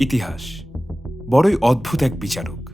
ইতিহাস। বড়ই অদ্ভুত এক বিচারক।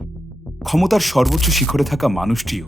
ক্ষমতার সর্বোচ্চ শিখরে থাকা মানুষটিও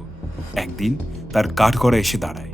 একদিন তার কাঠগড়া এসে দাঁড়ায়।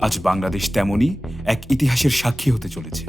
আজ বাংলাদেশ তেমনই এক ইতিহাসের সাক্ষী হতে চলেছে।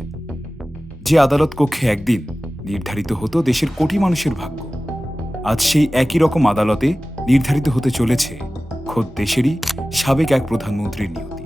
যে আদালত কক্ষে একদিন নির্ধারিত হতো দেশের কোটি মানুষের ভাগ্য, আজ সেই একই রকম আদালতে নির্ধারিত হতে চলেছে খোদ দেশেরই সাবেক এক প্রধানমন্ত্রীর নিয়তি।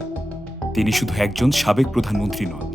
তিনি শুধু একজন সাবেক প্রধানমন্ত্রী নন,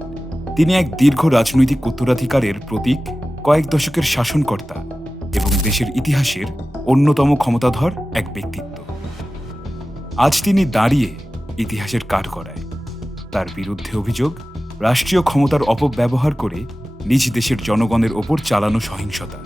তিনি এক দীর্ঘ রাজনৈতিক উত্তরাধিকারের প্রতীক কয়েক দশকের শাসনকর্তা এবং দেশের ইতিহাসের অন্যতম ক্ষমতাধর এক ব্যক্তিত্ব। আজ তিনি দাঁড়িয়ে ইতিহাসের কাঠ করায় তার বিরুদ্ধে অভিযোগ, রাষ্ট্রীয় ক্ষমতার অপব্যবহার করে নিজ দেশের জনগণের ওপর চালানো সহিংসতা।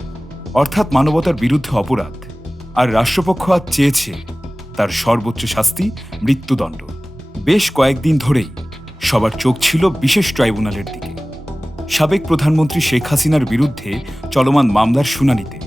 অর্থাৎ মানবতার বিরুদ্ধে অপরাধ। আর রাষ্ট্রপক্ষ আজ চেয়েছে তার সর্বোচ্চ শাস্তি, মৃত্যুদণ্ড। বেশ কয়েকদিন ধরেই সবার চোখ ছিল বিশেষ ট্রাইব্যুনালের দিকে। সাবেক প্রধানমন্ত্রী শেখ হাসিনার বিরুদ্ধে চলমান মামলার শুনানিতে।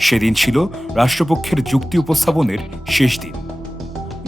সেদিন ছিল রাষ্ট্রপক্ষের যুক্তি উপস্থাপনের শেষ দিন।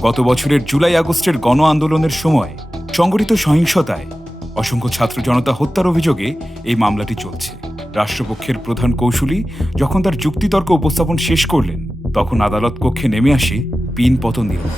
গত বছরের জুলাই আগস্টের গণ আন্দোলনের সময় সংগঠিত সহিংসতায় অসংখ্য ছাত্র জনতা হত্যার অভিযোগে এই মামলাটি চলছে। রাষ্ট্রপক্ষের প্রধান কৌশলী যখন তার যুক্তিতর্ক উপস্থাপন শেষ করলেন, তখন আদালত কক্ষে নেমে আসে পিন পতন নীরবতা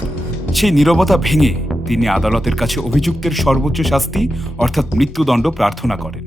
সেই নীরবতা ভেঙে তিনি আদালতের কাছে অভিযুক্তের সর্বোচ্চ শাস্তি, অর্থাৎ মৃত্যুদণ্ড প্রার্থনা করেন।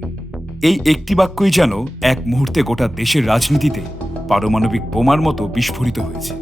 এই একটি বাক্যই যেন এক মুহূর্তে গোটা দেশের রাজনীতিতে পারমাণবিক বোমার মতো বিস্ফোরিত হয়েছে।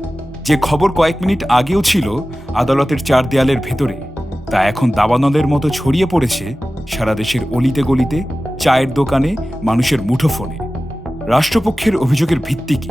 যে খবর কয়েক মিনিট আগেও ছিল আদালতের চার দেয়ালের ভেতরে, তা এখন দাবানলের মতো ছড়িয়ে পড়েছে সারা দেশের অলিতে গলিতে, চায়ের দোকানে, মানুষের মুঠোফোনে। রাষ্ট্রপক্ষের অভিযোগের ভিত্তি কি?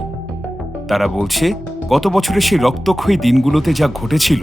তারা বলছে, গত বছরের সেই রক্তক্ষয়ী দিনগুলোতে যা ঘটেছিল,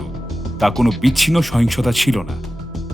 তা কোনো বিচ্ছিন্ন সহিংসতা ছিল না।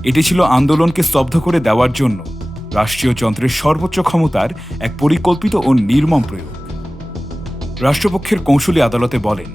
এটি ছিল আন্দোলনকে স্তব্ধ করে দেওয়ার জন্য রাষ্ট্রীয় যন্ত্রের সর্বোচ্চ ক্ষমতার এক পরিকল্পিত ও নির্মম প্রয়োগ। রাষ্ট্রপক্ষের কৌশলী আদালতে বলেন,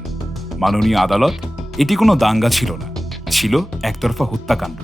মাননীয় আদালত, এটি কোনো দাঙ্গা ছিল না, ছিল একতরফা হত্যাকাণ্ড।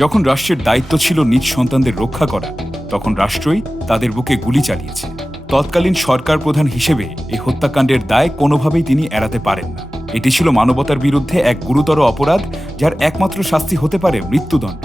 যখন রাষ্ট্রের দায়িত্ব ছিল নিজ সন্তানদের রক্ষা করা, তখন রাষ্ট্রই তাদের বুকে গুলি চালিয়েছে। তৎকালীন সরকার প্রধান হিসেবে এই হত্যাকাণ্ডের দায় কোনোভাবেই তিনি এড়াতে পারেন না। এটি ছিল মানবতার বিরুদ্ধে এক গুরুতর অপরাধ, যার একমাত্র শাস্তি হতে পারে মৃত্যুদণ্ড।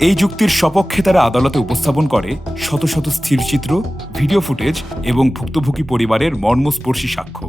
এই যুক্তির সপক্ষে তারা আদালতে উপস্থাপন করে শত শত স্থিরচিত্র ভিডিও ফুটেজ এবং ভুক্তভোগী পরিবারের মর্মস্পর্শী সাক্ষ্য।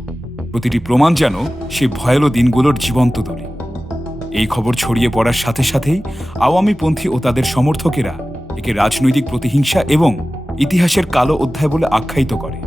প্রতিটি প্রমাণ যেন সে ভয়ালো দিনগুলোর জীবন্ত দলিল এই খবর ছড়িয়ে পড়ার সাথে সাথেই আওয়ামীপন্থী ও তাদের সমর্থকেরা একে রাজনৈতিক প্রতিহিংসা এবং ইতিহাসের কালো অধ্যায় বলে আখ্যায়িত করে।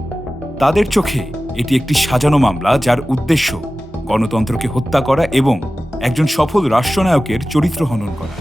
তাদের চোখে এটি একটি সাজানো মামলা যার উদ্দেশ্য গণতন্ত্রকে হত্যা করা এবং একজন সফল রাষ্ট্রনায়কের চরিত্র হনন করা।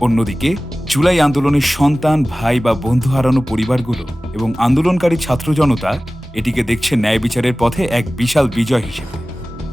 অন্যদিকে জুলাই আন্দোলনের সন্তান, ভাই বা বন্ধু হারানো পরিবারগুলো এবং আন্দোলনকারী ছাত্র জনতা এটিকে দেখছে ন্যায় বিচারের পথে এক বিশাল বিজয় হিসেবে।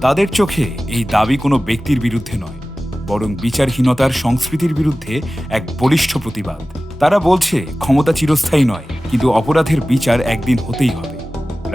তাদের চোখে এই দাবি কোনো ব্যক্তির বিরুদ্ধে নয়, বরং বিচারহীনতার সংস্কৃতির বিরুদ্ধে এক বলিষ্ঠ প্রতিবাদ। তারা বলছে, ক্ষমতা চিরস্থায়ী নয়, কিন্তু অপরাধের বিচার একদিন হতেই হবে।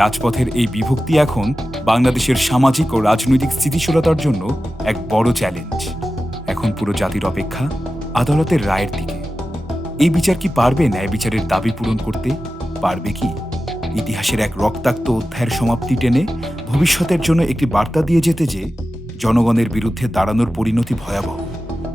রাজপথের এই বিভক্তি এখন বাংলাদেশের সামাজিক ও রাজনৈতিক স্থিতিশীলতার জন্য এক বড় চ্যালেঞ্জ। এখন পুরো জাতির অপেক্ষা আদালতের রায়ের দিকে। এই বিচার কি পারবে ন্যায় বিচারের দাবি পূরণ করতে? পারবে কি? ইতিহাসের এক রক্তাক্ত অধ্যায়ের সমাপ্তি টেনে ভবিষ্যতের জন্য একটি বার্তা দিয়ে যেতে যে, জনগণের বিরুদ্ধে দাঁড়ানোর পরিণতি ভয়াবহ।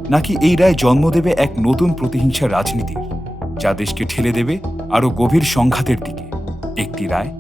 নাকি এই রায় জন্ম দেবে এক নতুন প্রতিহিংসা রাজনীতির যা দেশকে ঠেলে দেবে আরও গভীর সংঘাতের দিকে। একটি রায়,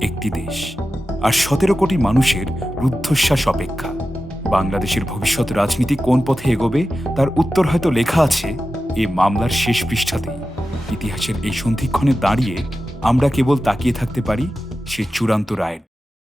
একটি দেশ, আর সতেরো কোটি মানুষের রুদ্ধশ্বাস অপেক্ষা। বাংলাদেশের ভবিষ্যৎ রাজনীতি কোন পথে এগোবে, তার উত্তর হয়তো লেখা আছে এই মামলার শেষ পৃষ্ঠাতেই ইতিহাসের এই সন্ধিক্ষণে দাঁড়িয়ে আমরা কেবল তাকিয়ে থাকতে পারি সে চূড়ান্ত রায়ের।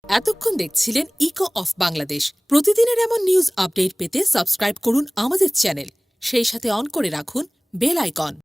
এতক্ষণ দেখছিলেন ইকো অফ বাংলাদেশ। প্রতিদিনের এমন নিউজ আপডেট পেতে সাবস্ক্রাইব করুন আমাদের চ্যানেল। সেই সাথে অন করে রাখুন বেল আইকন।